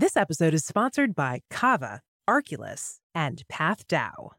This episode is sponsored by Kava, Arculus, and PathDAO.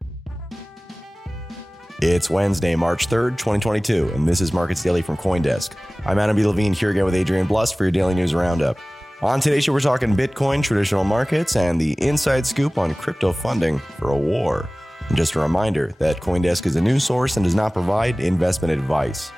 It's Wednesday, March 3rd, 2022, and this is Markets Daily from Coindesk. I'm Adam B. Levine here again with Adrian Blust for your daily news roundup. On today's show, we're talking Bitcoin, traditional markets, and the inside scoop on crypto funding for a war. And just a reminder that Coindesk is a news source and does not provide investment advice.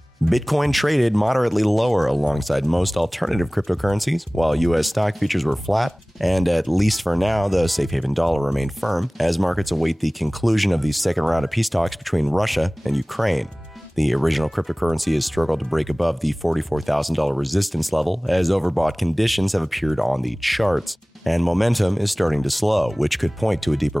Bitcoin traded moderately lower alongside most alternative cryptocurrencies, while US stock futures were flat, and at least for now, the safe haven dollar remained firm as markets await the conclusion of the second round of peace talks between Russia and Ukraine. The original cryptocurrency has struggled to break above the $44,000 resistance level as overbought conditions have appeared on the charts, and momentum is starting to slow, which could point to a deeper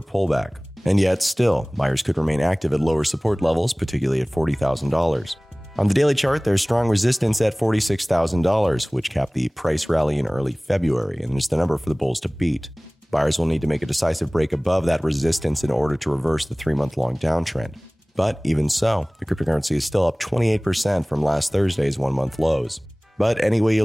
pullback. And yet, still, buyers could remain active at lower support levels, particularly at $40,000. On the daily chart, there's strong resistance at $46,000, which capped the price rally in early February, and is the number for the bulls to beat. Buyers will need to make a decisive break above that resistance in order to reverse the three month long downtrend. But even so, the cryptocurrency is still up 28% from last Thursday's one month lows. But any way you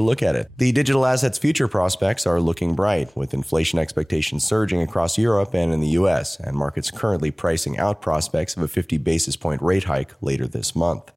look at it, the digital assets future prospects are looking bright, with inflation expectations surging across Europe and in the US, and markets currently pricing out prospects of a 50 basis point rate hike later this month.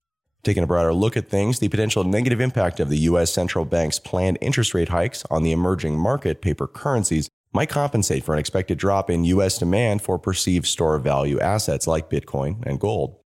Taking a broader look at things, the potential negative impact of the U.S. central bank's planned interest rate hikes on the emerging market paper currencies might compensate for an expected drop in U.S. demand for perceived store value assets like Bitcoin and gold.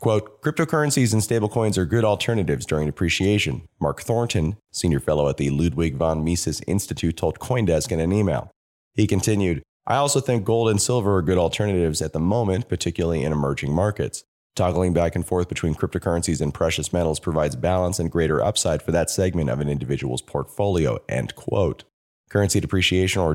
Quote, cryptocurrencies and stablecoins are good alternatives during depreciation, Mark Thornton, senior fellow at the Ludwig von Mises Institute, told Coindesk in an email. He continued, I also think gold and silver are good alternatives at the moment, particularly in emerging markets. Toggling back and forth between cryptocurrencies and precious metals provides balance and greater upside for that segment of an individual's portfolio. End quote. Currency depreciation or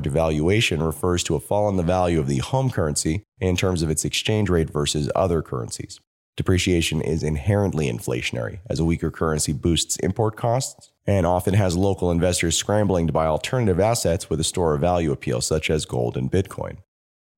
devaluation refers to a fall in the value of the home currency in terms of its exchange rate versus other currencies. Depreciation is inherently inflationary, as a weaker currency boosts import costs and often has local investors scrambling to buy alternative assets with a store of value appeal, such as gold and Bitcoin.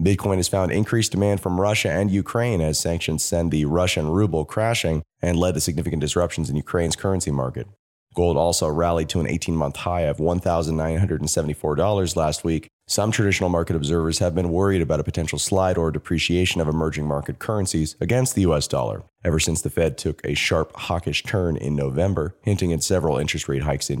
Bitcoin has found increased demand from Russia and Ukraine as sanctions send the Russian ruble crashing and led to significant disruptions in Ukraine's currency market. Gold also rallied to an 18 month high of $1,974 last week. Some traditional market observers have been worried about a potential slide or depreciation of emerging market currencies against the US dollar ever since the Fed took a sharp hawkish turn in November, hinting at several interest rate hikes in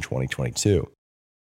2022.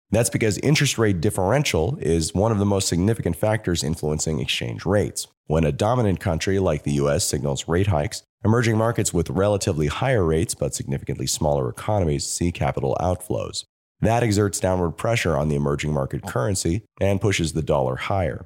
That's because interest rate differential is one of the most significant factors influencing exchange rates. When a dominant country like the US signals rate hikes, emerging markets with relatively higher rates but significantly smaller economies see capital outflows. That exerts downward pressure on the emerging market currency and pushes the dollar higher.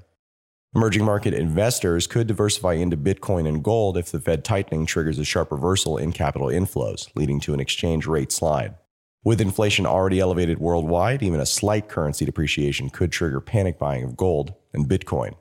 Emerging market investors could diversify into Bitcoin and gold if the Fed tightening triggers a sharp reversal in capital inflows, leading to an exchange rate slide. With inflation already elevated worldwide, even a slight currency depreciation could trigger panic buying of gold and Bitcoin.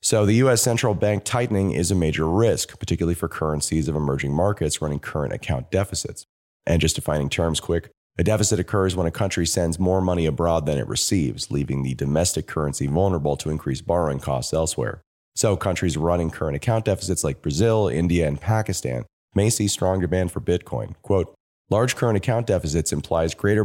So, the US central bank tightening is a major risk, particularly for currencies of emerging markets running current account deficits. And just defining terms quick, a deficit occurs when a country sends more money abroad than it receives, leaving the domestic currency vulnerable to increased borrowing costs elsewhere. So, countries running current account deficits like Brazil, India, and Pakistan may see strong demand for Bitcoin. Quote, Large current account deficits implies greater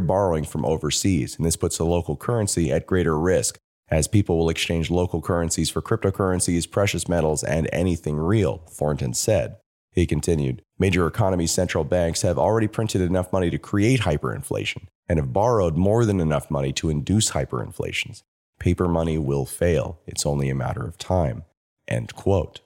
borrowing from overseas, and this puts the local currency at greater risk, as people will exchange local currencies for cryptocurrencies, precious metals, and anything real, Thornton said. He continued, Major economy central banks have already printed enough money to create hyperinflation and have borrowed more than enough money to induce hyperinflations. Paper money will fail. It's only a matter of time. End quote.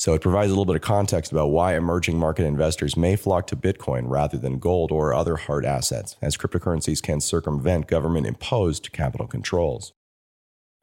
So it provides a little bit of context about why emerging market investors may flock to Bitcoin rather than gold or other hard assets, as cryptocurrencies can circumvent government imposed capital controls.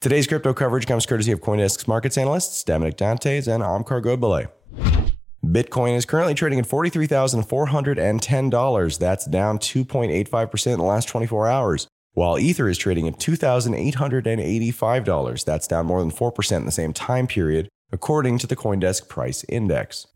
Today's crypto coverage comes courtesy of Coindesk's markets analysts, Damanick Dantes and Omkar Godbole. Bitcoin is currently trading at $43,410. That's down 2.85% in the last 24 hours, while Ether is trading at $2,885. That's down more than 4% in the same time period, according to the Coindesk Price Index.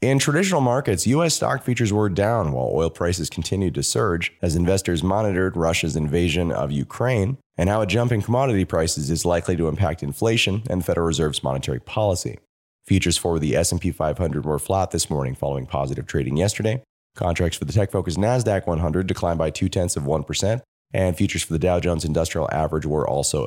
In traditional markets, U.S. stock futures were down while oil prices continued to surge as investors monitored Russia's invasion of Ukraine and how a jump in commodity prices is likely to impact inflation and the Federal Reserve's monetary policy. Futures for the S&P 500 were flat this morning following positive trading yesterday. Contracts for the tech-focused Nasdaq 100 declined by two tenths of one percent and futures for the Dow Jones Industrial Average were also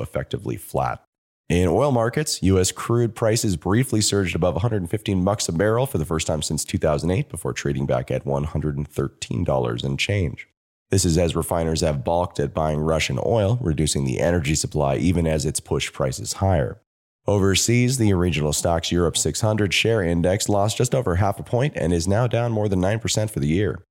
effectively flat. In oil markets, U.S. crude prices briefly surged above 115 bucks a barrel for the first time since 2008 before trading back at $113 and change. This is as refiners have balked at buying Russian oil, reducing the energy supply even as it's pushed prices higher. Overseas, the regional Stoxx Europe 600 share index lost just over half a point and is now down more than 9% for the year.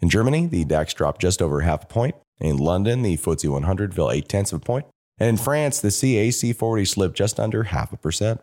In Germany, the DAX dropped just over half a point. In London, the FTSE 100 fell 8 tenths of a point. And in France, the CAC 40 slipped just under half a percent.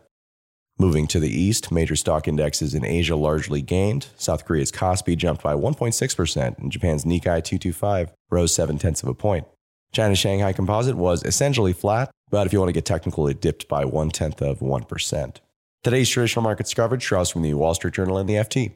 Moving to the east, major stock indexes in Asia largely gained. South Korea's Kospi jumped by 1.6%, and Japan's Nikkei 225 rose 7 tenths of a point. China's Shanghai Composite was essentially flat, but if you want to get technical, it dipped by one tenth of 1%. Today's traditional markets coverage draws from the Wall Street Journal and the FT.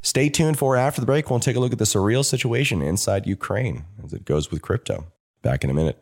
Stay tuned for After the Break. We'll take a look at the surreal situation inside Ukraine as it goes with crypto. Back in a minute.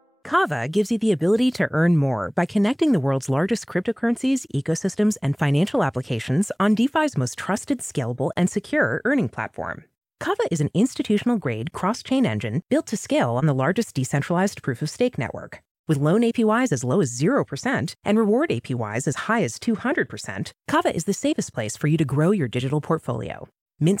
Kava gives you the ability to earn more by connecting the world's largest cryptocurrencies, ecosystems, and financial applications on DeFi's most trusted, scalable, and secure earning platform. Kava is an institutional grade cross chain engine built to scale on the largest decentralized proof of stake network. With loan APYs as low as 0% and reward APYs as high as 200%, Kava is the safest place for you to grow your digital portfolio. Mint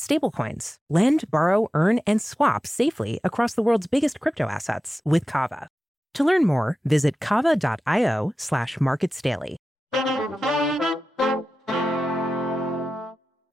stablecoins, lend, borrow, earn, and swap safely across the world's biggest crypto assets with Kava. To learn more, visit kava.io slash marketsdaily.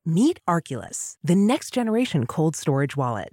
Meet Arculus, the next generation cold storage wallet.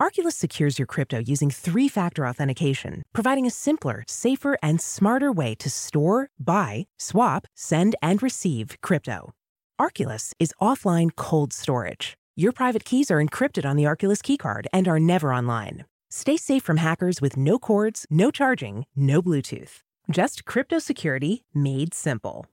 Arculus secures your crypto using three factor authentication, providing a simpler, safer, and smarter way to store, buy, swap, send, and receive crypto. Arculus is offline cold storage. Your private keys are encrypted on the Arculus keycard and are never online. Stay safe from hackers with no cords, no charging, no Bluetooth. Just crypto security made simple.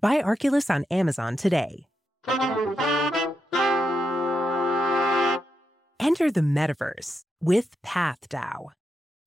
Buy Arculus on Amazon today. Enter the metaverse with PathDAO.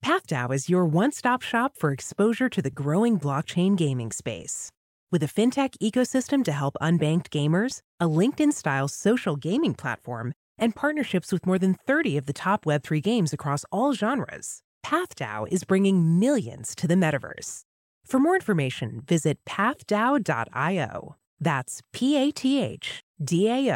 PathDAO is your one stop shop for exposure to the growing blockchain gaming space. With a fintech ecosystem to help unbanked gamers, a LinkedIn style social gaming platform, and partnerships with more than 30 of the top Web3 games across all genres, PathDAO is bringing millions to the metaverse. For more information, visit pathdao.io. That's P A T H D A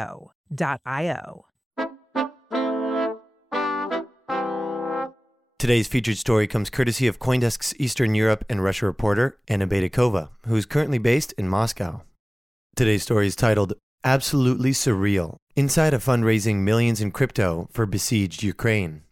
O dot I O. Today's featured story comes courtesy of Coindesk's Eastern Europe and Russia reporter, Anna Baydakova, who is currently based in Moscow. Today's story is titled Absolutely Surreal Inside a Fundraising Millions in Crypto for Besieged Ukraine.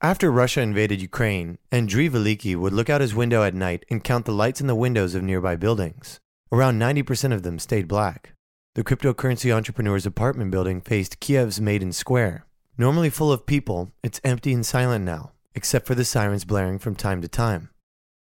After Russia invaded Ukraine, Andriy Veliki would look out his window at night and count the lights in the windows of nearby buildings. Around 90% of them stayed black. The cryptocurrency entrepreneur's apartment building faced Kiev's Maidan Square. Normally full of people, it's empty and silent now except for the sirens blaring from time to time.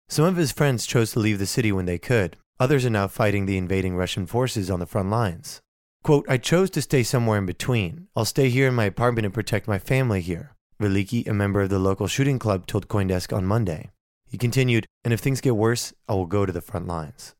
Some of his friends chose to leave the city when they could. Others are now fighting the invading Russian forces on the front lines. Quote, I chose to stay somewhere in between. I'll stay here in my apartment and protect my family here. Veliki, a member of the local shooting club, told Coindesk on Monday. He continued, and if things get worse, I will go to the front lines.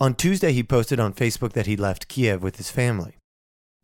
On Tuesday, he posted on Facebook that he left Kiev with his family.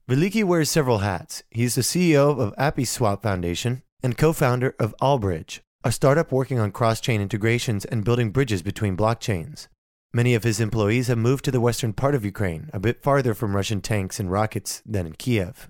Veliki wears several hats. He is the CEO of AppySwap Foundation, and co founder of Allbridge, a startup working on cross chain integrations and building bridges between blockchains. Many of his employees have moved to the western part of Ukraine, a bit farther from Russian tanks and rockets than in Kiev.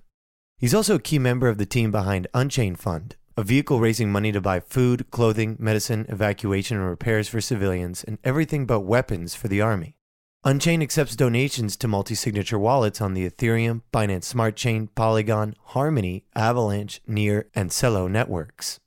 He's also a key member of the team behind Unchained Fund, a vehicle raising money to buy food, clothing, medicine, evacuation, and repairs for civilians, and everything but weapons for the army. Unchained accepts donations to multi signature wallets on the Ethereum, Binance Smart Chain, Polygon, Harmony, Avalanche, Near, and Celo networks.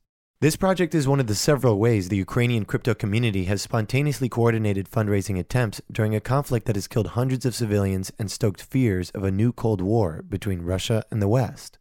This project is one of the several ways the Ukrainian crypto community has spontaneously coordinated fundraising attempts during a conflict that has killed hundreds of civilians and stoked fears of a new Cold War between Russia and the West.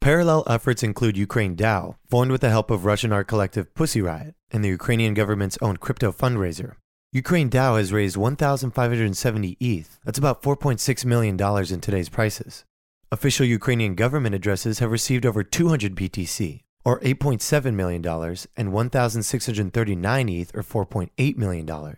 Parallel efforts include Ukraine DAO, formed with the help of Russian art collective Pussy Riot, and the Ukrainian government's own crypto fundraiser, Ukraine DAO has raised 1,570 ETH. That's about $4.6 million in today's prices. Official Ukrainian government addresses have received over 200 BTC, or $8.7 million, and 1,639 ETH, or $4.8 million.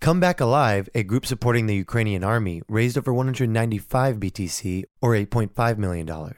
Come Back Alive, a group supporting the Ukrainian army, raised over 195 BTC, or $8.5 million.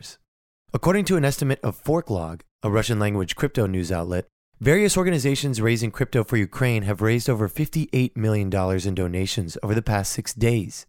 According to an estimate of Forklog, a Russian language crypto news outlet, various organizations raising crypto for Ukraine have raised over $58 million in donations over the past six days.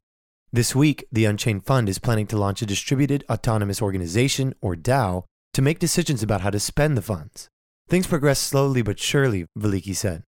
This week, the Unchained Fund is planning to launch a distributed autonomous organization, or DAO, to make decisions about how to spend the funds. Things progress slowly but surely, Veliki said.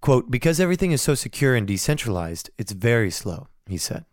Quote, because everything is so secure and decentralized, it's very slow, he said.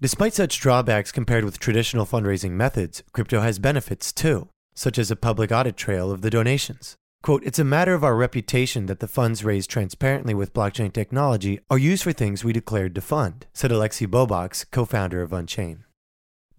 Despite such drawbacks compared with traditional fundraising methods, crypto has benefits too, such as a public audit trail of the donations. Quote, it's a matter of our reputation that the funds raised transparently with blockchain technology are used for things we declared to fund, said Alexei Bobaks, co founder of Unchain.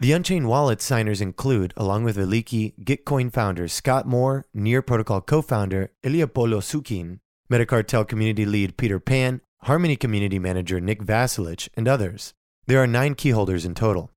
The Unchained Wallet signers include, along with Veliki, Gitcoin founder Scott Moore, Near Protocol co founder Illia Polosukhin, Metacartel community lead Peter Pan, Harmony community manager Nick Vasilich, and others. There are nine keyholders in total.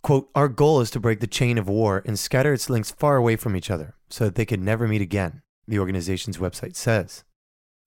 Quote, Our goal is to break the chain of war and scatter its links far away from each other so that they could never meet again, the organization's website says.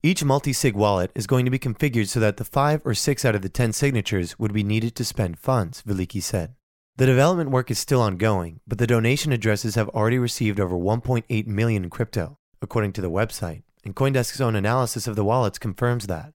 Each multi sig wallet is going to be configured so that the five or six out of the 10 signatures would be needed to spend funds, Veliki said. The development work is still ongoing, but the donation addresses have already received over 1.8 million in crypto, according to the website, and Coindesk's own analysis of the wallets confirms that.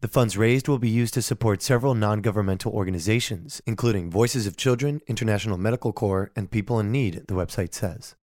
The funds raised will be used to support several non governmental organizations, including Voices of Children, International Medical Corps, and People in Need, the website says.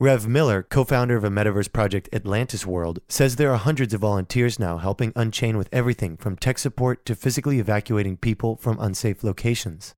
Rev Miller, co founder of a metaverse project Atlantis World, says there are hundreds of volunteers now helping Unchain with everything from tech support to physically evacuating people from unsafe locations.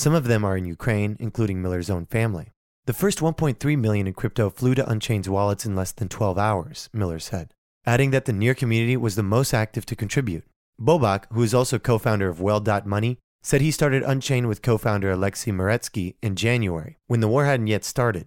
Some of them are in Ukraine, including Miller's own family. The first 1.3 million in crypto flew to Unchained's wallets in less than 12 hours, Miller said adding that the Near community was the most active to contribute. Bobak, who is also co founder of Well.money, said he started Unchained with co founder Alexei Meretsky in January, when the war hadn't yet started.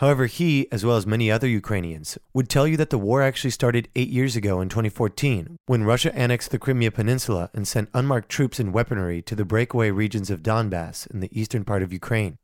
However, he, as well as many other Ukrainians, would tell you that the war actually started eight years ago in 2014, when Russia annexed the Crimea Peninsula and sent unmarked troops and weaponry to the breakaway regions of Donbass in the eastern part of Ukraine.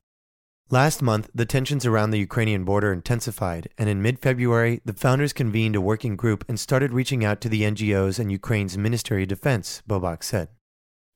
Last month, the tensions around the Ukrainian border intensified, and in mid February, the founders convened a working group and started reaching out to the NGOs and Ukraine's Ministry of Defense, Bobak said.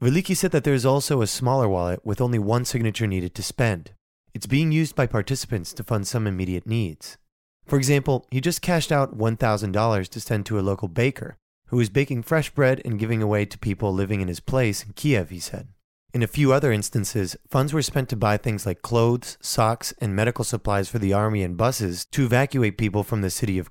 Veliki said that there is also a smaller wallet with only one signature needed to spend. It's being used by participants to fund some immediate needs. For example, he just cashed out $1,000 to send to a local baker who is baking fresh bread and giving away to people living in his place in Kiev, he said. In a few other instances, funds were spent to buy things like clothes, socks, and medical supplies for the army and buses to evacuate people from the city of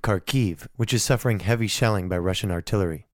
Kharkiv, which is suffering heavy shelling by Russian artillery.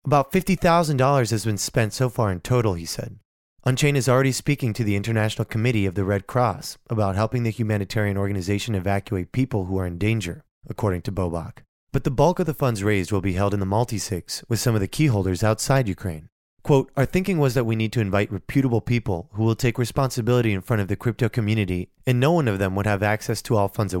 About $50,000 has been spent so far in total, he said. Unchained is already speaking to the International Committee of the Red Cross about helping the humanitarian organization evacuate people who are in danger, according to Bobak. But the bulk of the funds raised will be held in the multi-sigs with some of the key holders outside Ukraine. Quote, our thinking was that we need to invite reputable people who will take responsibility in front of the crypto community, and no one of them would have access to all funds at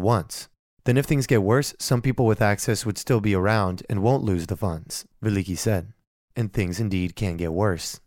once. Then, if things get worse, some people with access would still be around and won't lose the funds, Veliki said. And things indeed can get worse.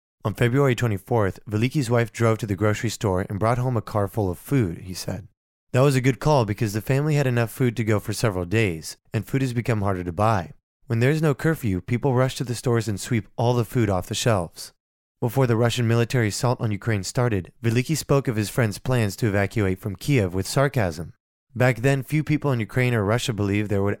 On February 24th, Veliki's wife drove to the grocery store and brought home a car full of food, he said. That was a good call because the family had enough food to go for several days, and food has become harder to buy. When there's no curfew, people rush to the stores and sweep all the food off the shelves. Before the Russian military assault on Ukraine started, Veliki spoke of his friend's plans to evacuate from Kiev with sarcasm. Back then, few people in Ukraine or Russia believed there would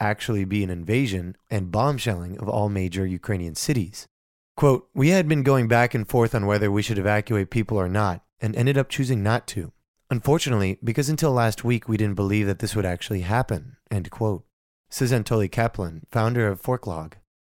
actually be an invasion and bomb shelling of all major Ukrainian cities. Quote, We had been going back and forth on whether we should evacuate people or not, and ended up choosing not to. Unfortunately, because until last week we didn't believe that this would actually happen. End quote says Anatoly Kaplan, founder of Forklog.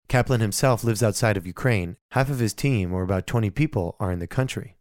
Kaplan himself lives outside of Ukraine. Half of his team, or about 20 people, are in the country.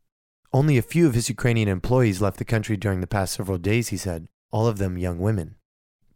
Only a few of his Ukrainian employees left the country during the past several days, he said, all of them young women.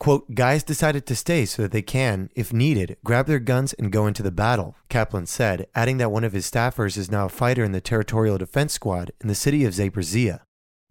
Quote, guys decided to stay so that they can, if needed, grab their guns and go into the battle, Kaplan said, adding that one of his staffers is now a fighter in the Territorial Defense Squad in the city of Zaporizhia.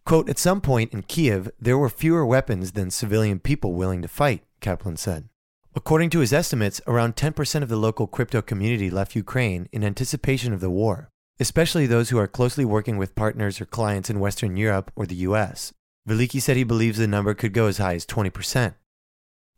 Quote, at some point in Kiev, there were fewer weapons than civilian people willing to fight, Kaplan said. According to his estimates, around 10% of the local crypto community left Ukraine in anticipation of the war, especially those who are closely working with partners or clients in Western Europe or the US. Veliki said he believes the number could go as high as 20%.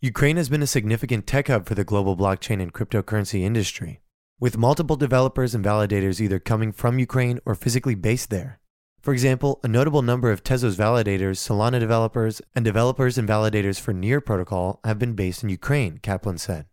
Ukraine has been a significant tech hub for the global blockchain and cryptocurrency industry, with multiple developers and validators either coming from Ukraine or physically based there. For example, a notable number of Tezos validators, Solana developers, and developers and validators for Near protocol have been based in Ukraine, Kaplan said.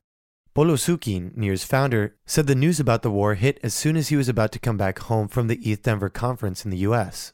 Polosukhin, Near's founder, said the news about the war hit as soon as he was about to come back home from the ETH Denver conference in the US.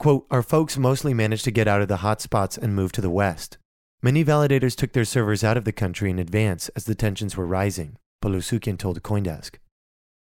Quote, Our folks mostly managed to get out of the hot spots and move to the West. Many validators took their servers out of the country in advance as the tensions were rising, Polosukhin told Coindesk.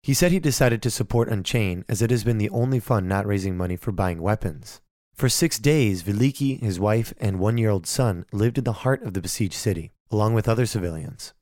He said he decided to support Unchain as it has been the only fund not raising money for buying weapons. For six days, Veliki, his wife, and one year old son lived in the heart of the besieged city, along with other civilians.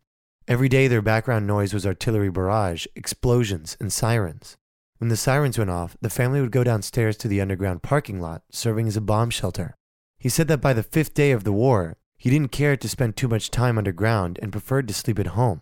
Every day, their background noise was artillery barrage, explosions, and sirens. When the sirens went off, the family would go downstairs to the underground parking lot, serving as a bomb shelter. He said that by the fifth day of the war, he didn't care to spend too much time underground and preferred to sleep at home.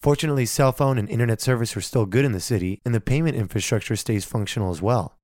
Fortunately, cell phone and internet service were still good in the city, and the payment infrastructure stays functional as well.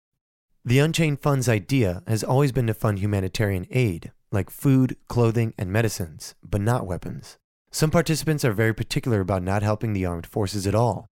The Unchained Fund's idea has always been to fund humanitarian aid, like food, clothing, and medicines, but not weapons. Some participants are very particular about not helping the armed forces at all.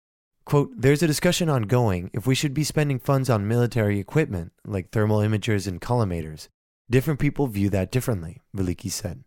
Quote, There's a discussion ongoing if we should be spending funds on military equipment, like thermal imagers and collimators. Different people view that differently, Veliki said.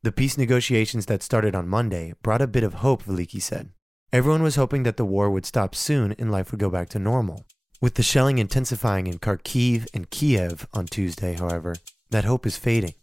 The peace negotiations that started on Monday brought a bit of hope, Veliki said. Everyone was hoping that the war would stop soon and life would go back to normal. With the shelling intensifying in Kharkiv and Kiev on Tuesday, however, that hope is fading.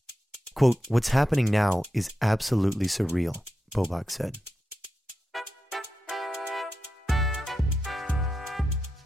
Quote, What's happening now is absolutely surreal. Bobak said.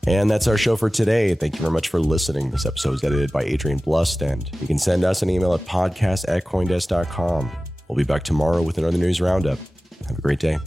And that's our show for today. Thank you very much for listening. This episode was edited by Adrian Blust, and you can send us an email at podcast at coindesk.com. We'll be back tomorrow with another news roundup. Have a great day.